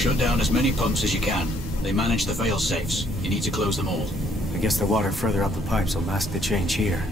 Shut down as many pumps as you can. They manage the fail safes. You need to close them all. I guess the water further up the pipes will mask the change here.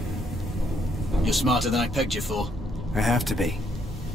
You're smarter than I pegged you for. I have to be.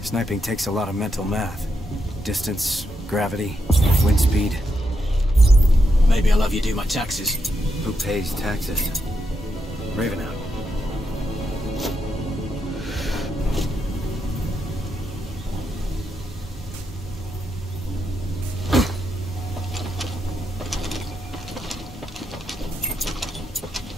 Sniping takes a lot of mental math. Distance, gravity, wind speed. Maybe I'll have you do my taxes. Who pays taxes? Raven out.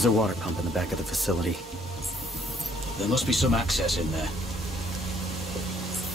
There's a water pump in the back of the facility. There must be some access in there.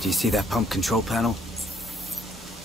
Do you see that pump control panel?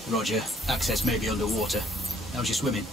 Roger. Access may be underwater. How's your swimming?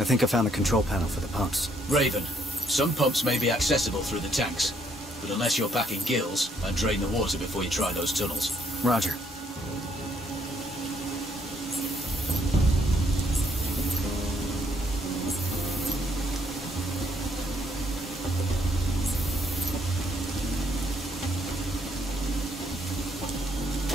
I think I found the control panel for the pumps. Raven, some pumps may be accessible through the tanks, but unless you're packing gills, and drain the water before you try those tunnels. Roger.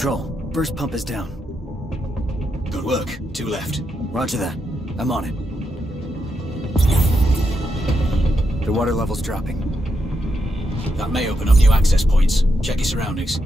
Control, first pump is down. Good work. Two left. Roger that. I'm on it. The water level's dropping. That may open up new access points. Check your surroundings.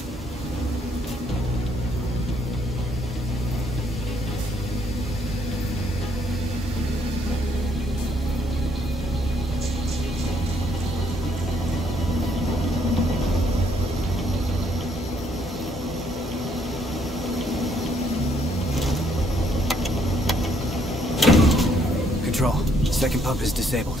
Pump is disabled.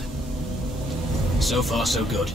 So far, so good.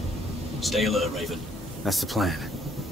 Stay alert, Raven. That's the plan.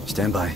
Stand by.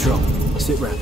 Control, sit rep.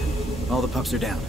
All the pups are down.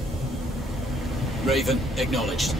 Raven, acknowledged.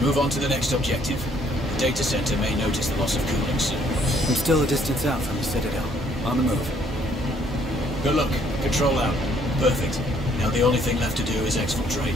Move on to the next objective. The data center may notice the loss of cooling soon. I'm still a distance out from the Citadel. On the move. Good luck. Control out. Perfect. Now the only thing left to do is exfiltrate.